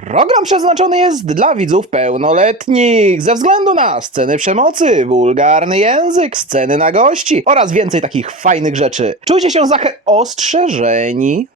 Program przeznaczony jest dla widzów pełnoletnich ze względu na sceny przemocy, wulgarny język, sceny na gości oraz więcej takich fajnych rzeczy. Czujcie się zachę ostrzeżeni.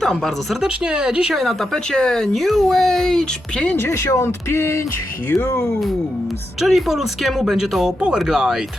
Witam bardzo serdecznie. Dzisiaj na tapecie New Age 55 Hughes. Czyli po ludzkiemu będzie to Power Glide.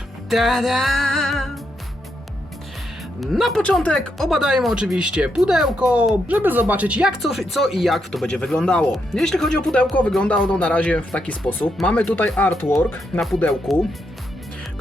Na początek obadajmy oczywiście pudełko, żeby zobaczyć jak co, co i jak to będzie wyglądało. Jeśli chodzi o pudełko, wygląda ono na razie w taki sposób. Mamy tutaj artwork na pudełku,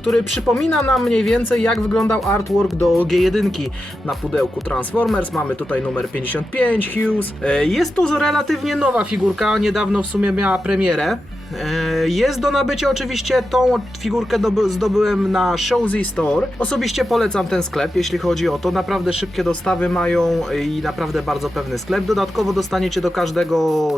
który przypomina nam mniej więcej jak wyglądał artwork do G1 na pudełku Transformers. Mamy tutaj numer 55 Hughes. E, Jest to relatywnie nowa figurka, niedawno w sumie miała premierę. E, Jest do nabycia oczywiście, tą figurkę doby- zdobyłem na Showzy Store. Osobiście polecam ten sklep, jeśli chodzi o to. Naprawdę szybkie dostawy mają i naprawdę bardzo pewny sklep. Dodatkowo dostaniecie do każdego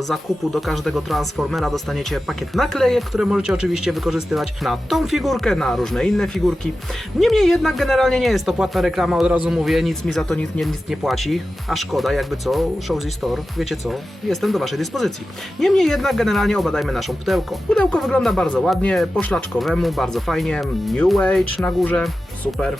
zakupu, do każdego Transformera dostaniecie pakiet naklejek, które możecie oczywiście wykorzystywać na tą figurkę, na różne inne figurki. Niemniej jednak generalnie nie jest to płatna reklama, od razu mówię, nic mi za to nic nie, nic nie płaci, a szkoda jakby co, Showzy Store, wiecie co, jestem do waszej dyspozycji. Niemniej jednak generalnie obadajmy naszą pudełko. Pudełko wygląda bardzo ładnie, po szlaczkowemu, bardzo fajnie, New Age na górze, super.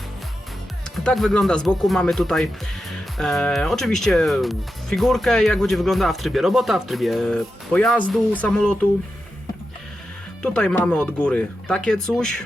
Tak wygląda z boku. Mamy tutaj e, oczywiście figurkę, jak będzie wyglądała w trybie robota, w trybie pojazdu, samolotu. Tutaj mamy od góry takie coś,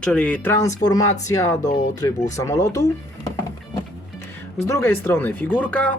czyli transformacja do trybu samolotu. Z drugiej strony figurka.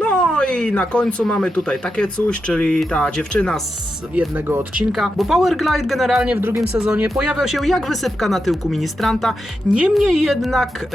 No i na końcu mamy tutaj takie coś, czyli ta dziewczyna z jednego odcinka, bo Power Glide generalnie w drugim sezonie pojawiał się jak wysypka na tyłku ministranta. Niemniej jednak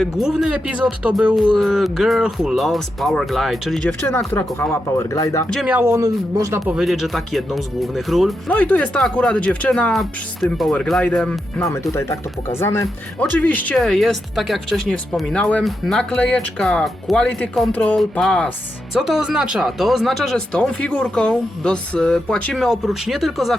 e, główny epizod to był e, Girl Who Loves Power Glide, czyli dziewczyna, która kochała Power Glide'a, gdzie miał on, można powiedzieć, że tak jedną z głównych ról. No i tu jest ta akurat dziewczyna z tym Power Glide'em. Mamy tutaj tak to pokazane. Oczywiście jest, tak jak wcześniej wspominałem, naklejeczka Quality Control Pass. Co to oznacza? To oznacza, że z tą figurką dos, e, płacimy oprócz nie tylko za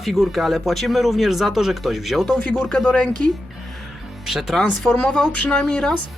figurkę, ale płacimy również za to, że ktoś wziął tą figurkę do ręki, przetransformował przynajmniej raz,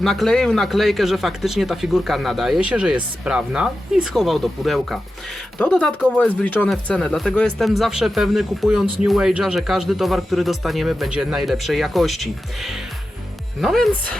nakleił naklejkę, że faktycznie ta figurka nadaje się, że jest sprawna i schował do pudełka. To dodatkowo jest wliczone w cenę, dlatego jestem zawsze pewny kupując New Age'a, że każdy towar, który dostaniemy będzie najlepszej jakości. No więc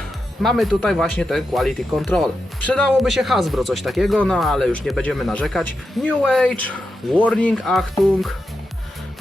mamy tutaj właśnie ten quality control. Przydałoby się Hasbro coś takiego, no ale już nie będziemy narzekać. New Age, warning, Achtung,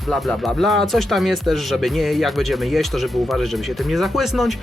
bla bla bla bla. Coś tam jest też, żeby nie, jak będziemy jeść, to żeby uważać, żeby się tym nie zachłysnąć,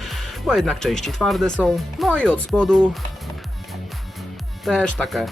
bo jednak części twarde są. No i od spodu też takie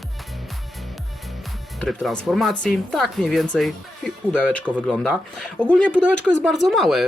tryb transformacji. Tak mniej więcej pudełeczko wygląda. Ogólnie pudełeczko jest bardzo małe.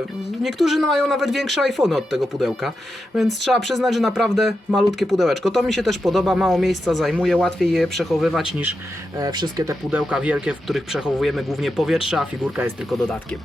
Niektórzy mają nawet większe iPhony od tego pudełka, więc trzeba przyznać, że naprawdę malutkie pudełeczko. To mi się też podoba, mało miejsca zajmuje, łatwiej je przechowywać niż e, wszystkie te pudełka wielkie, w których przechowujemy głównie powietrze, a figurka jest tylko dodatkiem.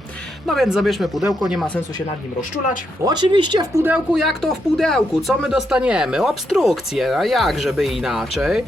No więc zabierzmy pudełko, nie ma sensu się nad nim rozczulać. Oczywiście w pudełku, jak to w pudełku, co my dostaniemy? Obstrukcje, a jak żeby inaczej.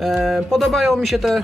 E, podobają mi się te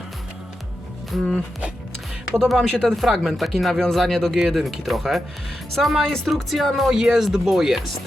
Podoba mi się ten fragment, taki nawiązanie do G1 trochę. Sama instrukcja, no jest, bo jest.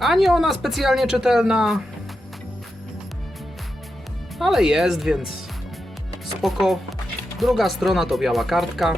A nie ona specjalnie czytelna, ale jest, więc spoko. Druga strona to biała kartka.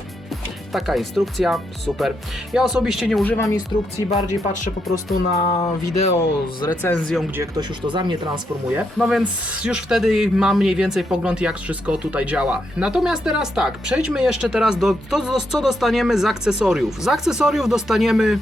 Taka instrukcja, super. Ja osobiście nie używam instrukcji, bardziej patrzę po prostu na wideo z recenzją, gdzie ktoś już to za mnie transformuje. No więc już wtedy mam mniej więcej pogląd, jak wszystko tutaj działa. Natomiast teraz tak, przejdźmy jeszcze teraz do to, co dostaniemy z akcesoriów. Z akcesoriów dostaniemy.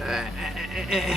E, e, e, e.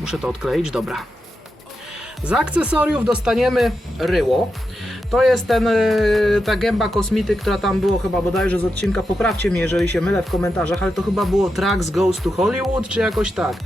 Muszę to odkleić, dobra. Z akcesoriów dostaniemy ryło. To jest ten, e, ta gęba kosmity, która tam było chyba bodajże z odcinka. Poprawcie mnie, jeżeli się mylę w komentarzach, ale to chyba było Trax Goes to Hollywood, czy jakoś tak.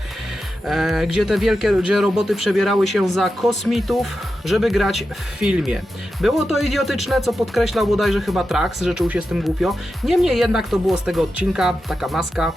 E, gdzie te wielkie, gdzie roboty przebierały się za kosmitów, żeby grać w filmie. Było to idiotyczne, co podkreślał bodajże chyba Trax, że czuł się z tym głupio. Niemniej jednak to było z tego odcinka, taka maska.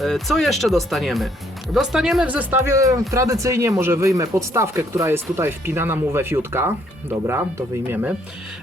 E, Co jeszcze dostaniemy? Dostaniemy w zestawie tradycyjnie, może wyjmę podstawkę, która jest tutaj wpinana mu we fiutka. Dobra, to wyjmiemy.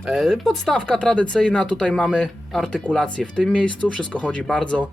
E, podstawka tradycyjna, tutaj mamy artykulację w tym miejscu, wszystko chodzi bardzo,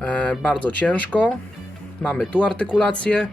e, bardzo ciężko. Mamy tu artykulację,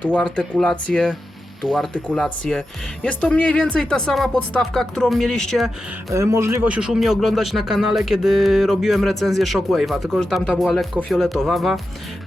tu artykulację, tu artykulację. Jest to mniej więcej ta sama podstawka, którą mieliście e, możliwość już u mnie oglądać na kanale, kiedy robiłem recenzję Shockwave'a, tylko że tamta była lekko fioletowawa,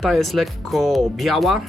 ta jest lekko biała.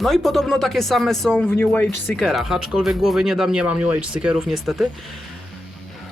No i podobno takie same są w New Age Seekerach, aczkolwiek głowy nie dam, nie mam New Age Seekerów niestety.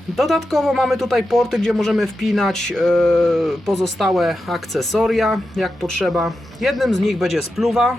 Dodatkowo mamy tutaj porty, gdzie możemy wpinać e, pozostałe akcesoria, jak potrzeba. Jednym z nich będzie spluwa,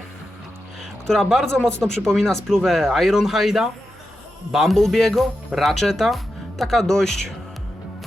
która bardzo mocno przypomina spluwę Ironhide'a, Bumblebee'ego, Ratcheta. Taka dość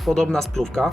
podobna spluwka.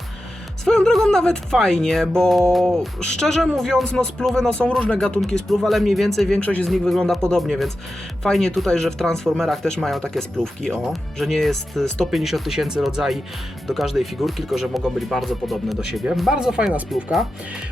Swoją drogą nawet fajnie, bo szczerze mówiąc, no spluwy no są różne gatunki spluw, ale mniej więcej większość z nich wygląda podobnie, więc fajnie tutaj, że w Transformerach też mają takie spluwki, o, że nie jest 150 tysięcy rodzajów do każdej figurki, tylko że mogą być bardzo podobne do siebie. Bardzo fajna spluwka.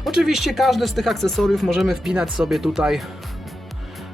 Oczywiście każdy z tych akcesoriów możemy wpinać sobie tutaj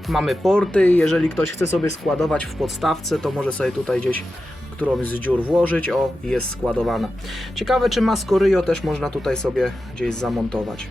Mamy porty, jeżeli ktoś chce sobie składować w podstawce, to może sobie tutaj gdzieś którąś z dziur włożyć, o jest składowana. Ciekawe czy Mascorio też można tutaj sobie gdzieś zamontować.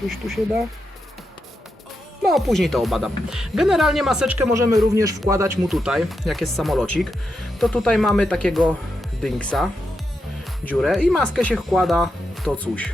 Coś tu się da? No, później to obadam. Generalnie maseczkę możemy również wkładać mu tutaj, jak jest samolocik. To tutaj mamy takiego dingsa, dziurę i maskę się wkłada to coś.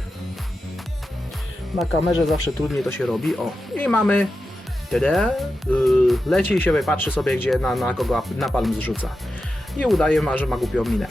Na kamerze zawsze trudniej to się robi. O, i mamy. Tada, yy, leci i się patrzy sobie, gdzie na, na kogo napalm zrzuca. I udaje ma, że ma głupią minę.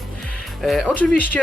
E, oczywiście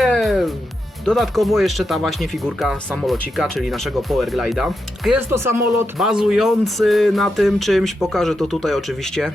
dodatkowo jeszcze ta właśnie figurka samolocika, czyli naszego Power Glide'a. Jest to samolot bazujący na tym czymś, pokażę to tutaj oczywiście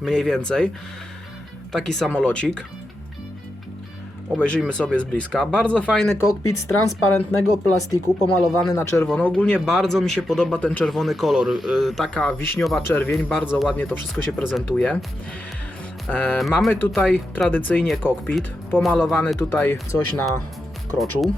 mniej więcej. Taki samolocik. Obejrzyjmy sobie z bliska. Bardzo fajny kokpit z transparentnego plastiku pomalowany na czerwono. Ogólnie bardzo mi się podoba ten czerwony kolor. Yy, taka wiśniowa czerwień, bardzo ładnie to wszystko się prezentuje. E, mamy tutaj tradycyjnie kokpit, pomalowany tutaj coś na kroczu.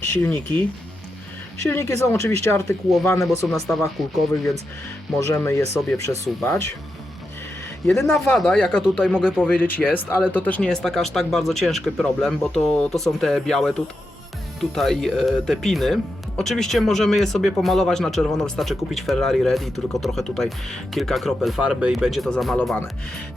Silniki. Silniki są oczywiście artykułowane, bo są na stawach kulkowych, więc możemy je sobie przesuwać. Jedyna wada, jaka tutaj mogę powiedzieć jest, ale to też nie jest tak aż tak bardzo ciężki problem, bo to, to są te białe tu, tutaj e, te piny. Oczywiście możemy je sobie pomalować na czerwono, wystarczy kupić Ferrari Red i tylko trochę tutaj kilka kropel farby i będzie to zamalowane.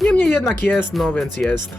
Niemniej jednak jest, no więc jest.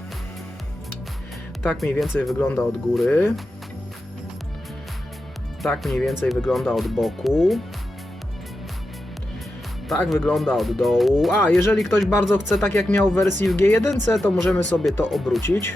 Tak mniej więcej wygląda od góry. Tak mniej więcej wygląda od boku. Tak wygląda od dołu. A, jeżeli ktoś bardzo chce, tak jak miał w wersji w G1, to możemy sobie to obrócić.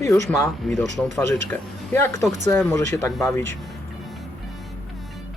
I już ma widoczną twarzyczkę. Jak kto chce, może się tak bawić.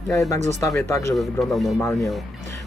Ja jednak zostawię tak, żeby wyglądał normalnie.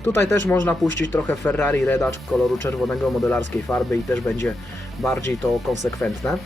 Tutaj też można puścić trochę Ferrari Redacz koloru czerwonego modelarskiej farby i też będzie bardziej to konsekwentne.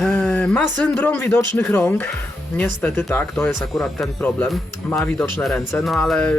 Eee, ma syndrom widocznych rąk. Niestety tak, to jest akurat ten problem. Ma widoczne ręce, no ale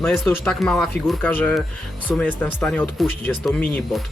no jest to już tak mała figurka, że w sumie jestem w stanie odpuścić. Jest to mini bot.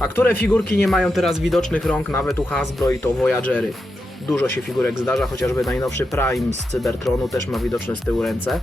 A które figurki nie mają teraz widocznych rąk, nawet u Hasbro i to Voyagery? Dużo się figurek zdarza, chociażby najnowszy Prime z Cybertronu też ma widoczne z tyłu ręce.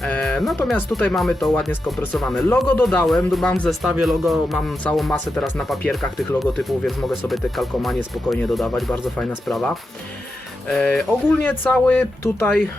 E, natomiast tutaj mamy to ładnie skompresowane. Logo dodałem, mam w zestawie logo, mam całą masę teraz na papierkach tych logotypów, więc mogę sobie te kalkomanie spokojnie dodawać, bardzo fajna sprawa. E, ogólnie cały tutaj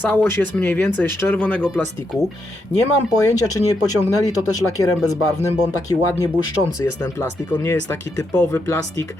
Całość jest mniej więcej z czerwonego plastiku. Nie mam pojęcia, czy nie pociągnęli to też lakierem bezbarwnym, bo on taki ładnie błyszczący jest ten plastik. On nie jest taki typowy plastik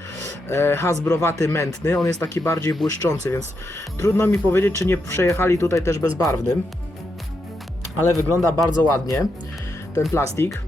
e, hasbrowaty, mętny. On jest taki bardziej błyszczący, więc trudno mi powiedzieć, czy nie przejechali tutaj też bezbarwnym. Ale wygląda bardzo ładnie ten plastik.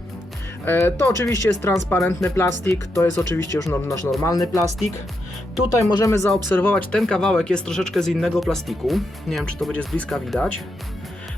E, To oczywiście jest transparentny plastik, to jest oczywiście już no- nasz normalny plastik. Tutaj możemy zaobserwować, ten kawałek jest troszeczkę z innego plastiku. Nie wiem, czy to będzie z bliska widać.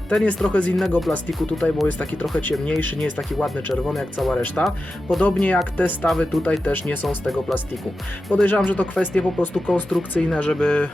Ten jest trochę z innego plastiku tutaj, bo jest taki trochę ciemniejszy, nie jest taki ładny czerwony jak cała reszta. Podobnie jak te stawy tutaj też nie są z tego plastiku. Podejrzewam, że to kwestie po prostu konstrukcyjne, żeby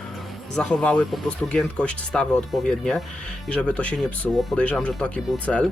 zachowały po prostu giętkość stawy odpowiednie i żeby to się nie psuło. Podejrzewam, że taki był cel.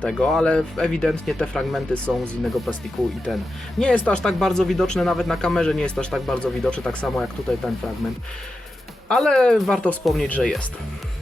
Tego, ale ewidentnie te fragmenty są z innego plastiku i ten. Nie jest aż tak bardzo widoczne, nawet na kamerze nie jest aż tak bardzo widoczne, tak samo jak tutaj ten fragment. Ale warto wspomnieć, że jest.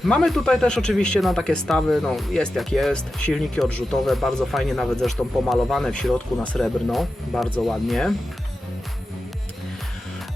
Mamy tutaj też oczywiście no, takie stawy, no jest jak jest, silniki odrzutowe, bardzo fajnie nawet zresztą pomalowane w środku na srebrno, bardzo ładnie.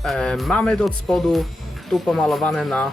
E, mamy od spodu tu pomalowane na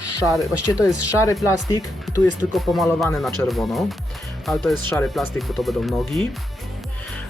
szary, właściwie to jest szary plastik tu jest tylko pomalowany na czerwono, ale to jest szary plastik, bo to będą nogi.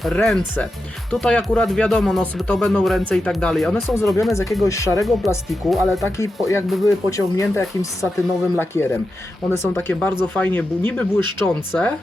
Ręce. Tutaj akurat wiadomo, no to będą ręce i tak dalej. One są zrobione z jakiegoś szarego plastiku, ale taki jakby były pociągnięte jakimś satynowym lakierem. One są takie bardzo fajnie, niby błyszczące,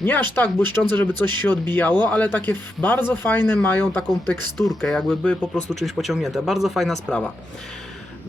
nie aż tak błyszczące, żeby coś się odbijało, ale takie bardzo fajne mają taką teksturkę, jakby były po prostu czymś pociągnięte. Bardzo fajna sprawa.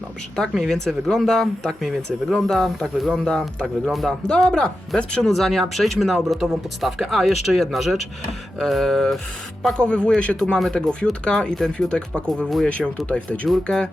Dobrze, tak mniej więcej wygląda, tak mniej więcej wygląda, tak wygląda, tak wygląda. Dobra, bez przynudzania, przejdźmy na obrotową podstawkę. A, jeszcze jedna rzecz. E, wpakowywuje się, tu mamy tego fiutka i ten fiutek wpakowywuje się tutaj w tę dziurkę.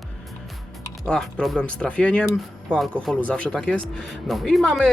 Ach, problem z trafieniem. Po alkoholu zawsze tak jest. No i mamy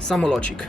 samolocik.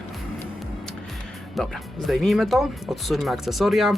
Dobra, zdejmijmy to, odsuńmy akcesoria.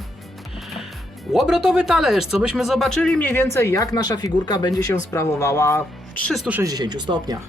Łobrotowy talerz, co byśmy zobaczyli mniej więcej jak nasza figurka będzie się sprawowała w 360 stopniach.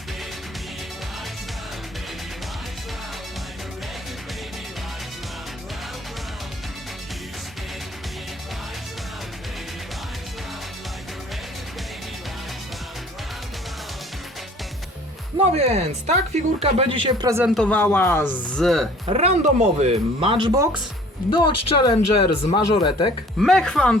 No więc, tak figurka będzie się prezentowała z randomowy Matchbox, Dodge Challenger z mażoretek, Mech Fan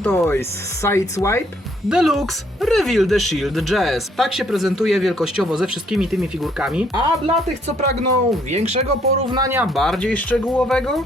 Sideswipe, Deluxe Reveal the Shield Jazz. Tak się prezentuje wielkościowo ze wszystkimi tymi figurkami. A dla tych, co pragną większego porównania, bardziej szczegółowego,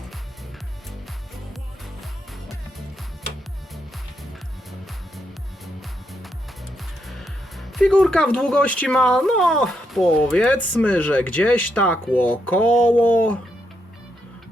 Figurka w długości ma, no, powiedzmy, że gdzieś tak około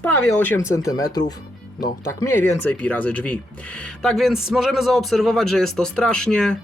prawie 8 cm. No, tak mniej więcej pi razy drzwi. Tak więc możemy zaobserwować, że jest to strasznie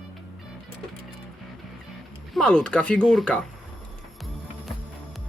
malutka figurka.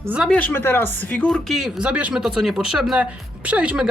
Zabierzmy teraz figurki, zabierzmy to co niepotrzebne, przejdźmy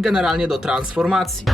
generalnie do transformacji.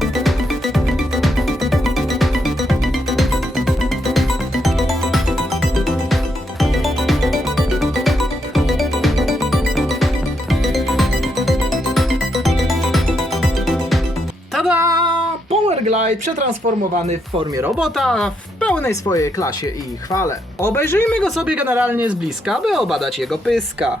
Powerglide przetransformowany w formie robota w pełnej swojej klasie i chwale. Obejrzyjmy go sobie generalnie z bliska, by obadać jego pyska.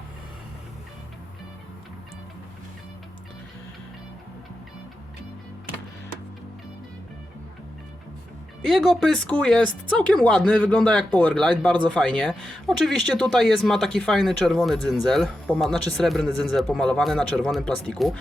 Jego pysku jest całkiem ładny, wygląda jak Powerglide, bardzo fajnie. Oczywiście tutaj jest, ma taki fajny czerwony dzyndzel, znaczy srebrny dzyndzel pomalowany na czerwonym plastiku.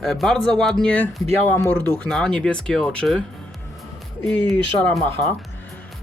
E, bardzo ładnie biała morduchna, niebieskie oczy i szara macha.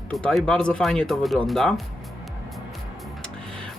Tutaj bardzo fajnie to wygląda.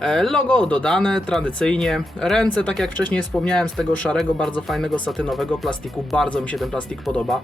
E, Logo dodane tradycyjnie. Ręce, tak jak wcześniej wspomniałem, z tego szarego, bardzo fajnego satynowego plastiku. Bardzo mi się ten plastik podoba.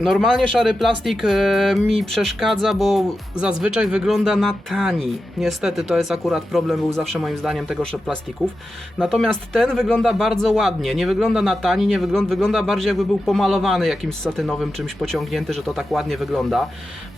Normalnie szary plastik e, mi przeszkadza, bo zazwyczaj wygląda na tani. Niestety to jest akurat problem, był zawsze moim zdaniem tego sz- plastików. Natomiast ten wygląda bardzo ładnie. Nie wygląda na tani, nie wygląda, wygląda bardziej jakby był pomalowany jakimś satynowym czymś pociągnięty, że to tak ładnie wygląda.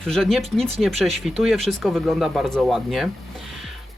Że nie, nic nie prześwituje, wszystko wygląda bardzo ładnie.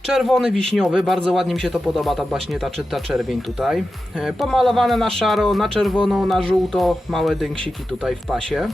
Czerwony wiśniowy, bardzo ładnie mi się to podoba, ta właśnie ta, ta czerwień tutaj. E, Pomalowane na szaro, na czerwono, na żółto, małe dynksiki tutaj w pasie.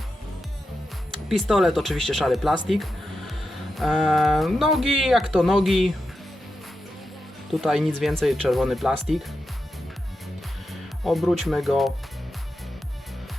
Pistolet oczywiście szary plastik. E, nogi, jak to nogi. Tutaj nic więcej, czerwony plastik. obróćmy go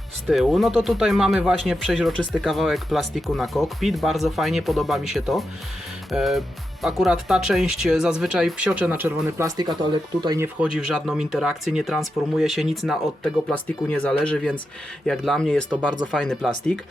z tyłu, no to tutaj mamy właśnie przeźroczysty kawałek plastiku na kokpit, bardzo fajnie, podoba mi się to. E, Akurat ta część e, zazwyczaj psiocze na czerwony plastik, a to ale tutaj nie wchodzi w żadną interakcję, nie transformuje się, nic na, od tego plastiku nie zależy, więc jak dla mnie jest to bardzo fajny plastik.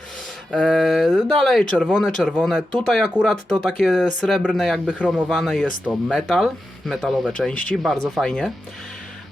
E, dalej czerwone, czerwone. Tutaj akurat to takie srebrne, jakby chromowane jest to metal, metalowe części, bardzo fajnie.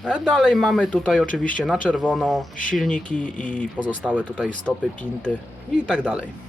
E, Dalej mamy tutaj oczywiście na czerwono silniki i pozostałe tutaj stopy, pinty i tak dalej.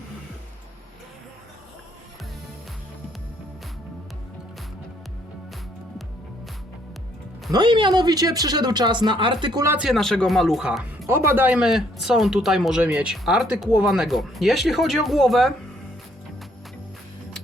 No i mianowicie przyszedł czas na artykulację naszego malucha. Obadajmy, co on tutaj może mieć artykułowanego. Jeśli chodzi o głowę,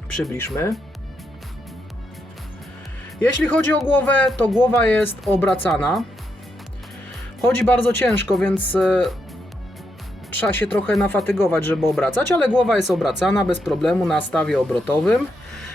przybliżmy. Jeśli chodzi o głowę, to głowa jest obracana. Chodzi bardzo ciężko, więc e, trzeba się trochę nafatygować, żeby obracać, ale głowa jest obracana bez problemu na stawie obrotowym.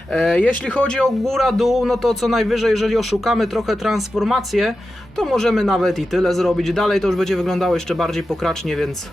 E, Jeśli chodzi o góra-dół, no to co najwyżej, jeżeli oszukamy trochę transformację, to możemy nawet i tyle zrobić. Dalej to już będzie wyglądało jeszcze bardziej pokracznie, więc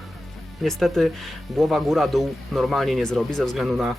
niestety głowa góra-dół normalnie nie zrobi ze względu na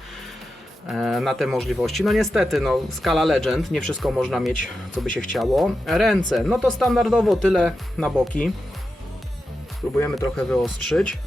e, na te możliwości. No niestety, no skala legend, nie wszystko można mieć, co by się chciało. Ręce, no to standardowo tyle na boki. Spróbujemy trochę wyostrzyć.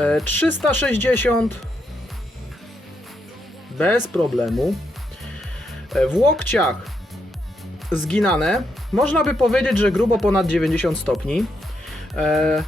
E, 360 bez problemu. E, W łokciach zginane. Można by powiedzieć, że grubo ponad 90 stopni. E,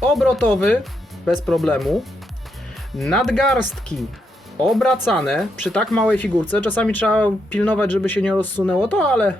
obrotowy bez problemu. Nadgarstki obracane przy tak małej figurce. Czasami trzeba pilnować, żeby się nie rozsunęło to, ale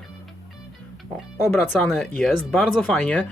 o, obracane jest. Bardzo fajnie.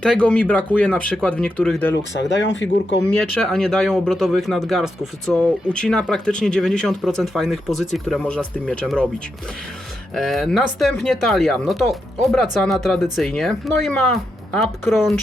Tego mi brakuje na przykład w niektórych deluxach. Dają figurkom miecze, a nie dają obrotowych nadgarstków, co ucina praktycznie 90% fajnych pozycji, które można z tym mieczem robić. E, następnie talia, no to obracana tradycyjnie, no i ma up crunch,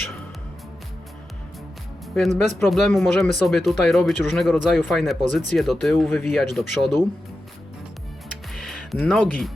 więc bez problemu możemy sobie tutaj robić różnego rodzaju fajne pozycje do tyłu, wywijać do przodu. Nogi.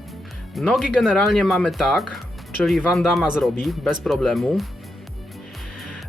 Nogi generalnie mamy tak, czyli Van Damme zrobi bez problemu.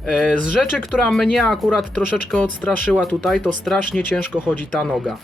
E, Z rzeczy, która mnie akurat troszeczkę odstraszyła tutaj, to strasznie ciężko chodzi ta noga.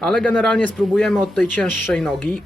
Ale generalnie spróbujemy od tej cięższej nogi.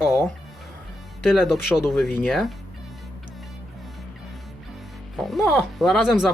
O, tyle do przodu wywinie. O, no, razem z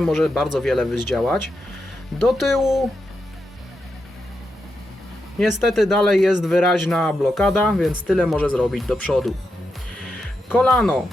może bardzo wiele wyzdziałać. Do tyłu. Niestety dalej jest wyraźna blokada, więc tyle może zrobić do przodu. Kolano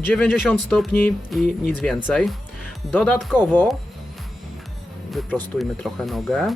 90 stopni i nic więcej. Dodatkowo wyprostujmy trochę nogę.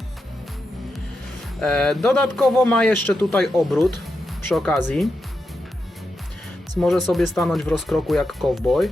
E, dodatkowo ma jeszcze tutaj obrót przy okazji. Więc może sobie stanąć w rozkroku jak cowboy. E,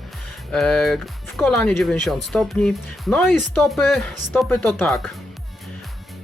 w kolanie 90 stopni. No i stopy, stopy to tak.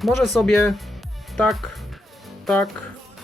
Może sobie tak, tak,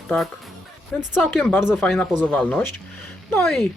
tak. Więc całkiem bardzo fajna pozowalność. No i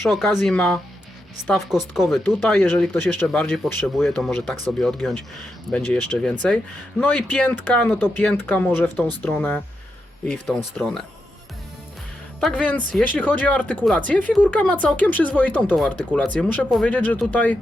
przy okazji ma staw kostkowy tutaj. Jeżeli ktoś jeszcze bardziej potrzebuje, to może tak sobie odgiąć, będzie jeszcze więcej. No i piętka, no to piętka może w tą stronę i w tą stronę. Tak więc, jeśli chodzi o artykulację, figurka ma całkiem przyzwoitą tą artykulację. Muszę powiedzieć, że tutaj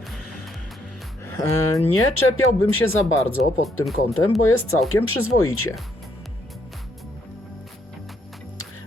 e, nie czepiałbym się za bardzo pod tym kątem, bo jest całkiem przyzwoicie.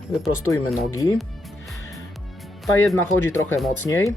Wyprostujmy nogi. Ta jedna chodzi trochę mocniej.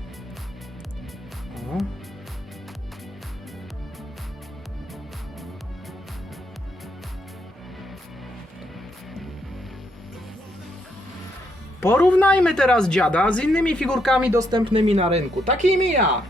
Porównajmy teraz dziada z innymi figurkami dostępnymi na rynku, takimi jak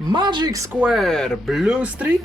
Magic Square Blue Streak,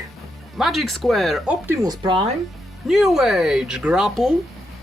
Magic Square Optimus Prime, New Age Grapple,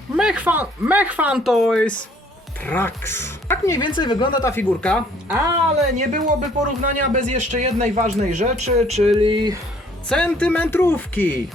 Mech, Fan- Mech Fan Toys, Trax. Tak mniej więcej wygląda ta figurka, ale nie byłoby porównania bez jeszcze jednej ważnej rzeczy, czyli centymetrówki.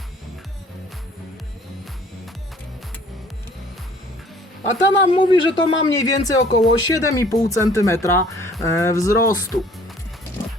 A ta nam mówi, że to ma mniej więcej około 7,5 cm e, wzrostu.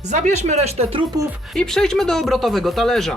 Zabierzmy resztę trupów i przejdźmy do obrotowego talerza.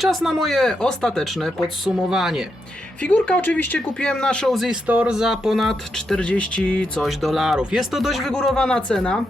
Czas na moje ostateczne podsumowanie. Figurka oczywiście kupiłem na Showzy Store za ponad 40 coś dolarów. Jest to dość wygórowana cena.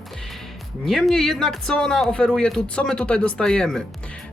Niemniej jednak, co ona oferuje tu, co my tutaj dostajemy?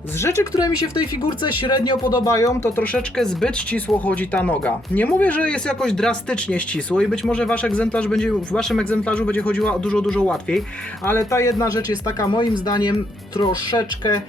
Z rzeczy, które mi się w tej figurce średnio podobają, to troszeczkę zbyt ścisło chodzi ta noga. Nie mówię, że jest jakoś drastycznie ścisło i być może wasz egzemplarz będzie, w waszym egzemplarzu będzie chodziła dużo, dużo łatwiej, ale ta jedna rzecz jest taka moim zdaniem troszeczkę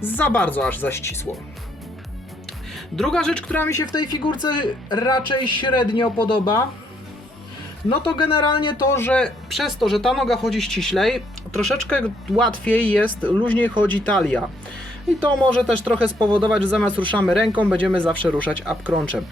za bardzo aż za ścisło. Druga rzecz, która mi się w tej figurce raczej średnio podoba, no to generalnie to, że przez to, że ta noga chodzi ściślej, troszeczkę łatwiej jest, luźniej chodzi talia. I to może też trochę spowodować, że zamiast ruszamy ręką, będziemy zawsze ruszać upcrunchem.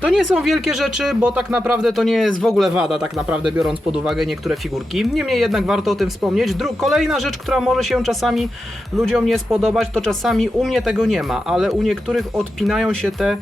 To nie są wielkie rzeczy, bo tak naprawdę to nie jest w ogóle wada, tak naprawdę biorąc pod uwagę niektóre figurki. Niemniej jednak warto o tym wspomnieć. Dru kolejna rzecz, która może się czasami ludziom nie spodobać, to czasami u mnie tego nie ma, ale u niektórych odpinają się te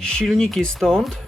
silniki stąd.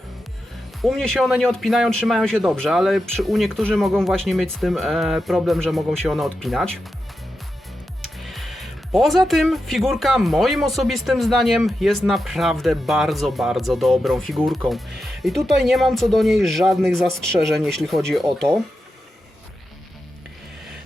U mnie się one nie odpinają, trzymają się dobrze, ale przy, u niektórzy mogą właśnie mieć z tym e, problem, że mogą się one odpinać. Poza tym figurka moim osobistym zdaniem jest naprawdę bardzo, bardzo dobrą figurką. I tutaj nie mam co do niej żadnych zastrzeżeń, jeśli chodzi o to.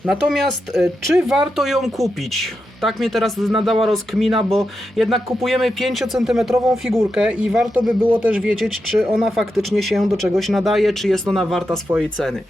Natomiast e, czy warto ją kupić? Tak mnie teraz nadała rozkmina, bo jednak kupujemy 5 cm figurkę i warto by było też wiedzieć, czy ona faktycznie się do czegoś nadaje, czy jest ona warta swojej ceny.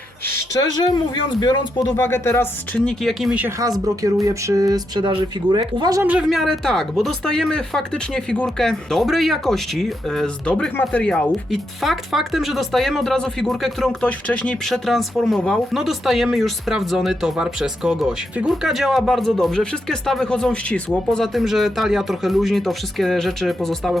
Szczerze mówiąc, biorąc pod uwagę teraz czynniki, jakimi się Hasbro kieruje przy sprzedaży figurek, uważam, że w miarę tak, bo dostajemy faktycznie figurkę dobrej jakości, e, z dobrych materiałów i fakt faktem, że dostajemy od razu figurkę, którą ktoś wcześniej przetransformował, no dostajemy już sprawdzony towar przez kogoś. Figurka działa bardzo dobrze, wszystkie stawy chodzą ścisło, poza tym, że talia trochę luźniej, to wszystkie rzeczy pozostałe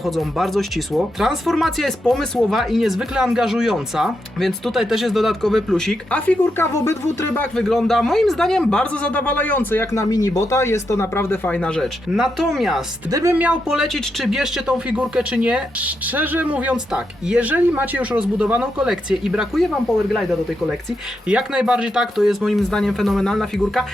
chodzą bardzo ścisło. Transformacja jest pomysłowa i niezwykle angażująca, więc tutaj też jest dodatkowy plusik, a figurka w obydwu trybach wygląda moim zdaniem bardzo zadowalająco, jak na mini bota, jest to naprawdę fajna rzecz. Natomiast, gdybym miał polecić, czy bierzcie tą figurkę, czy nie, szczerze mówiąc tak, jeżeli macie już rozbudowaną kolekcję i brakuje wam Power Glide'a do tej kolekcji, jak najbardziej tak, to jest moim zdaniem fenomenalna figurka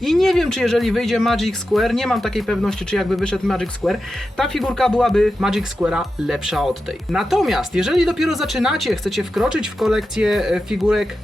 i nie wiem, czy jeżeli wyjdzie Magic Square, nie mam takiej pewności, czy jakby wyszedł Magic Square, ta figurka byłaby Magic Square'a lepsza od tej. Natomiast, jeżeli dopiero zaczynacie, chcecie wkroczyć w kolekcję e, figurek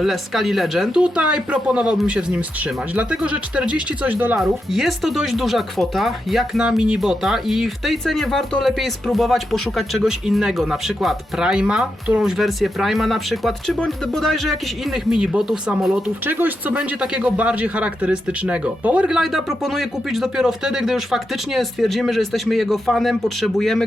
e, le- skali Legend, tutaj proponowałbym się z nim wstrzymać, dlatego że 40 coś dolarów jest to dość duża kwota, jak na minibota i w tej cenie warto lepiej spróbować poszukać czegoś innego, na przykład Prima, którąś wersję Prima na przykład, czy bądź bodajże jakichś innych minibotów, samolotów, czegoś co będzie takiego bardziej charakterystycznego. Power Glide'a proponuję kupić dopiero wtedy, gdy już faktycznie stwierdzimy, że jesteśmy jego fanem, potrzebujemy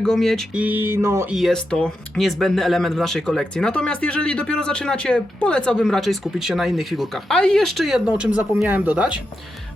go mieć i no i jest to niezbędny element w naszej kolekcji. Natomiast jeżeli dopiero zaczynacie, polecałbym raczej skupić się na innych figurkach. A i jeszcze jedno, o czym zapomniałem dodać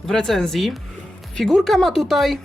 w recenzji. Figurka ma tutaj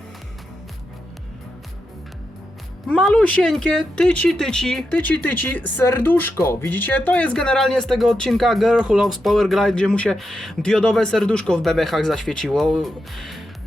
malusieńkie, tyci, tyci, tyci, tyci serduszko. Widzicie? To jest generalnie z tego odcinka Girl Who Loves Power Glide, gdzie mu się diodowe serduszko w bebechach zaświeciło.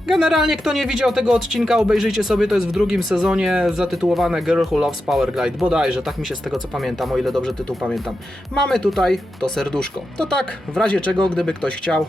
Generalnie, kto nie widział tego odcinka, obejrzyjcie sobie, to jest w drugim sezonie zatytułowane Girl Who Loves Power Glide, bodajże, tak mi się z tego co pamiętam, o ile dobrze tytuł pamiętam. Mamy tutaj to serduszko. To tak, w razie czego, gdyby ktoś chciał,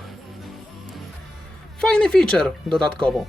Fajny feature dodatkowo.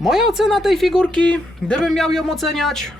Moja ocena tej figurki, gdybym miał ją oceniać,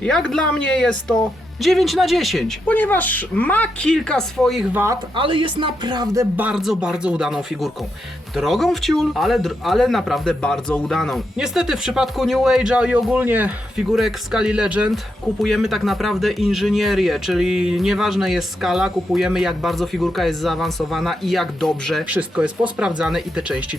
jak dla mnie jest to 9 na 10, ponieważ ma kilka swoich wad, ale jest naprawdę bardzo, bardzo udaną figurką. Drogą w ciul, ale, dr- ale naprawdę bardzo udaną. Niestety w przypadku New Age'a i ogólnie figurek w skali Legend kupujemy tak naprawdę inżynierię, czyli nieważne jest skala, kupujemy jak bardzo figurka jest zaawansowana i jak dobrze wszystko jest posprawdzane i te części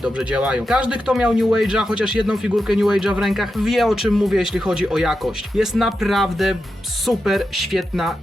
dobrze działają. Każdy kto miał New Age'a, chociaż jedną figurkę New Age'a w rękach, wie o czym mówię jeśli chodzi o jakość. Jest naprawdę super świetna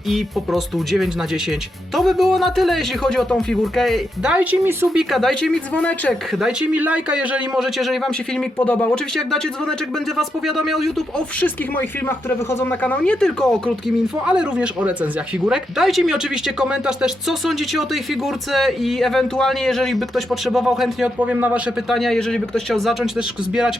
i po prostu 9 na 10. To by było na tyle jeśli chodzi o tą figurkę. Dajcie mi subika, dajcie mi dzwoneczek, dajcie mi lajka jeżeli możecie, jeżeli wam się filmik podobał. Oczywiście jak dacie dzwoneczek będę was powiadamiał YouTube o wszystkich moich filmach, które wychodzą na kanał, nie tylko o krótkim info, ale również o recenzjach figurek. Dajcie mi oczywiście komentarz też, co sądzicie o tej figurce i ewentualnie jeżeli by ktoś potrzebował, chętnie odpowiem na wasze pytania, jeżeli by ktoś chciał zacząć też zbierać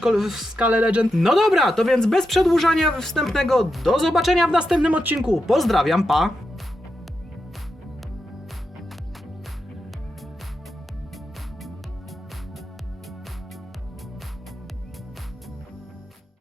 w skalę Legend. No dobra, to więc bez przedłużania wstępnego, do zobaczenia w następnym odcinku. Pozdrawiam, pa!